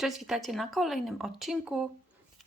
Cześć, witajcie na kolejnym odcinku.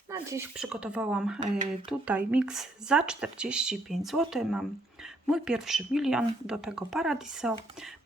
Na dziś przygotowałam y, tutaj miks za 45 zł. Mam mój pierwszy milion, do tego Paradiso,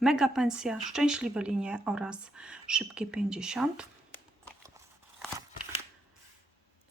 Mega Pensja, Szczęśliwe Linie oraz Szybkie 50.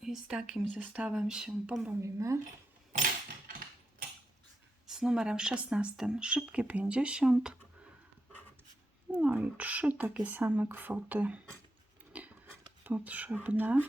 I z takim zestawem się pobawimy. Z numerem 16 Szybkie 50. No i trzy takie same kwoty potrzebne.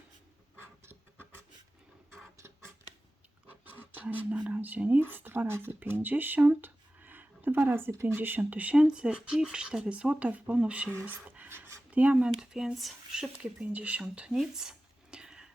Tutaj na razie nic. 2 razy 50. 2 razy 50 tysięcy i 4 zł. W bonusie jest diament, więc szybkie 50 nic.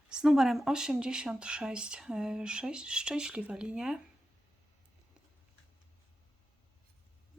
Z numerem 86 6, szczęśliwe linie.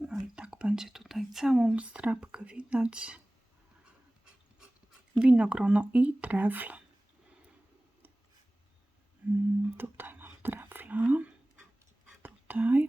No i tak będzie tutaj całą strapkę widać winogrono i trefl. Mm, Tutaj mam trefla. Tutaj.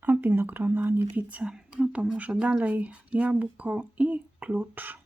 A winogrona nie widzę. No to może dalej jabłko i klucz.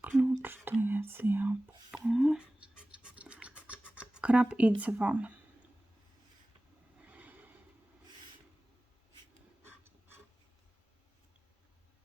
Klucz to jest jabłko. Krab i dzwon.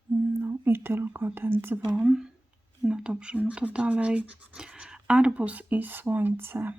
No i tylko ten dzwon. No dobrze, no to dalej. Arbuz i słońce.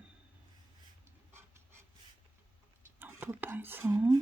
No tutaj są.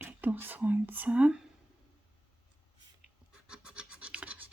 I tu słońce.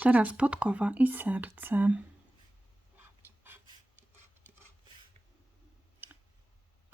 Teraz podkowa i serce.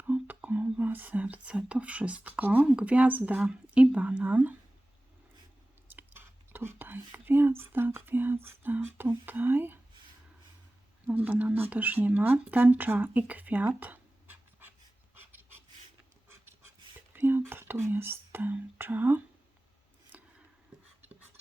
Podkowa, serce, to wszystko. Gwiazda i banan. Tutaj gwiazda, gwiazda, tutaj. No, banana też nie ma. Tęcza i kwiat. Kwiat, tu jest tęcza.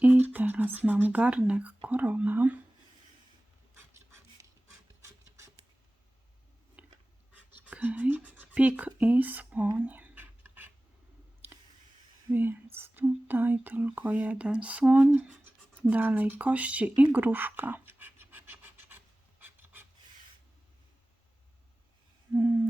I teraz mam garnek korona. Okej. Pik i słoń. Więc tutaj tylko jeden słoń. Dalej kości i gruszka.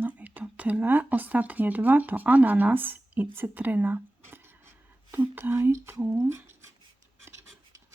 No i to tyle. Ostatnie dwa to ananas i cytryna. Tutaj, tu.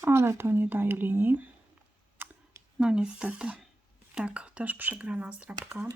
Ale to nie daje linii. No niestety. Tak, też przegrana zdrabka.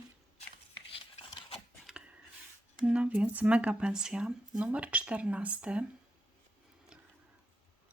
No więc mega pensja numer 14.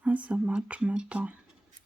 A zobaczmy to.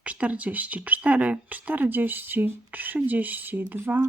44, 40, 32,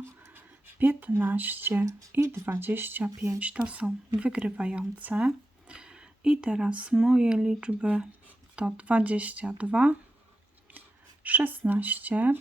15 i 25 to są wygrywające. I teraz moje liczby to 22, 16,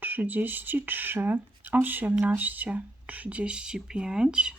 33, 18, 35,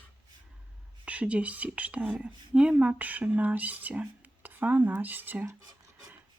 34. Nie ma 13, 12,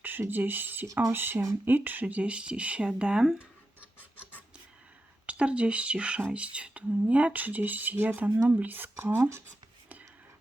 38 i 37. 46 tu nie, 31 no blisko.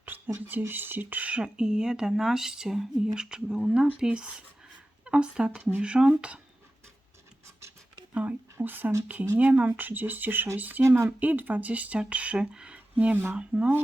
43 i 11 i jeszcze był napis. Ostatni rząd. Oj, ósemki nie mam, 36 nie mam i 23 nie ma. No,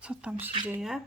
co tam się dzieje?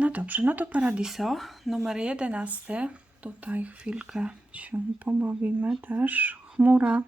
No dobrze, no to Paradiso, numer 11. Tutaj chwilkę się pobawimy też. Chmura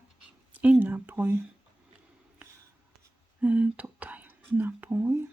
i napój. Y, tutaj napój.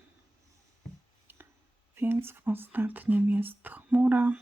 Więc w ostatnim jest chmura.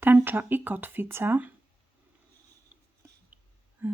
Tęcza i kotwica. Y,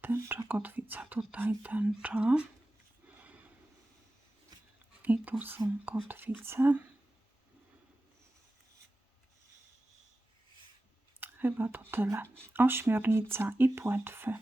Tęcza, kotwica, tutaj tęcza. I tu są kotwice. Chyba to tyle. Ośmiornica i płetwy.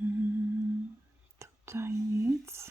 Mm, Tutaj nic.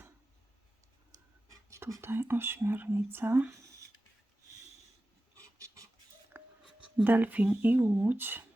Tutaj ośmiornica. Delfin i łódź.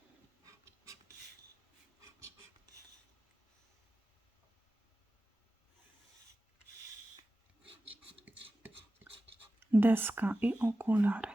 Deska i okulary.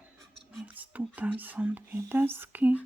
Więc tutaj są dwie deski,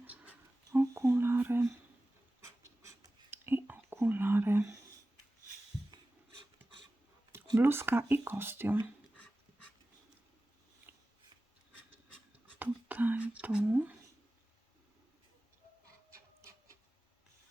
okulary i okulary. Bluzka i kostium. Tutaj, tu.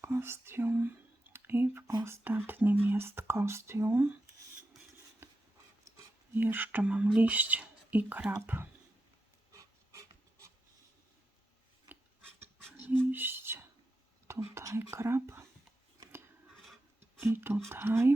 Kostium. I w ostatnim jest kostium. Jeszcze mam liść i krab. Liść. Tutaj krab. I tutaj.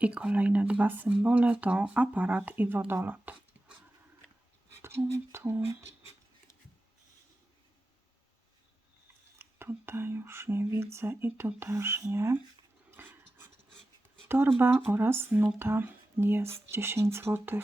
I kolejne dwa symbole to aparat i wodolot. Tu, tu. Tutaj już nie widzę i tu też nie. Torba oraz nuta jest 10 zł.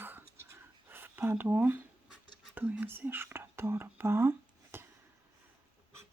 Wpadło. Tu jest jeszcze torba.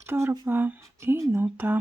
Torba i nuta.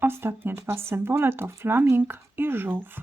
Ostatnie dwa symbole to flaming i żółw.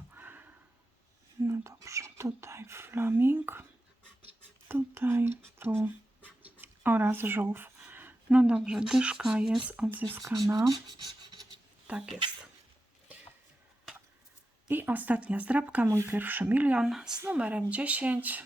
No dobrze, tutaj flaming, tutaj, tu oraz żółw. No dobrze, dyszka jest odzyskana. Tak jest. I ostatnia zdrabka, mój pierwszy milion z numerem 10.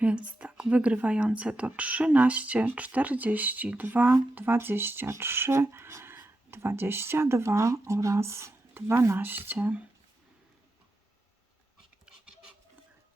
Więc tak, wygrywające to 13, 42, 23, 22 oraz 12.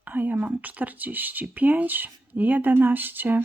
A ja mam 45, 11,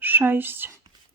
6,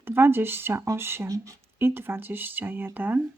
28 i 21.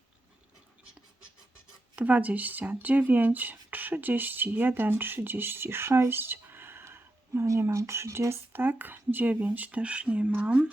29, 31, 36. No nie mam 30, 9 też nie mam.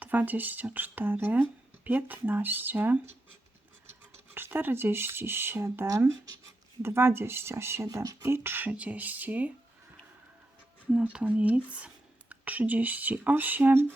24, 15, 47, 27 i 30. No to nic. 38,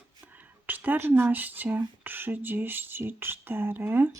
14, 34,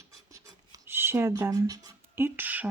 7 i 3.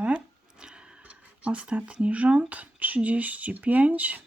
Ostatni rząd 35,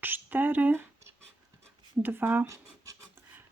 4, 2,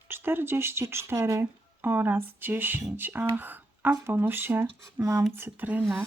44 oraz 10. Ach, a w bonusie mam cytrynę.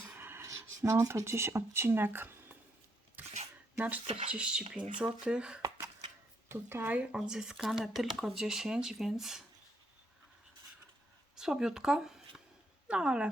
No to dziś odcinek na 45 zł. Tutaj odzyskane tylko 10, więc słabiutko. No ale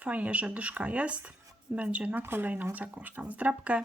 fajnie, że dyszka jest. Będzie na kolejną jakąś tam zdrabkę.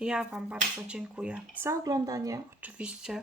Ja Wam bardzo dziękuję za oglądanie, oczywiście,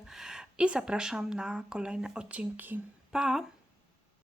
i zapraszam na kolejne odcinki. Pa!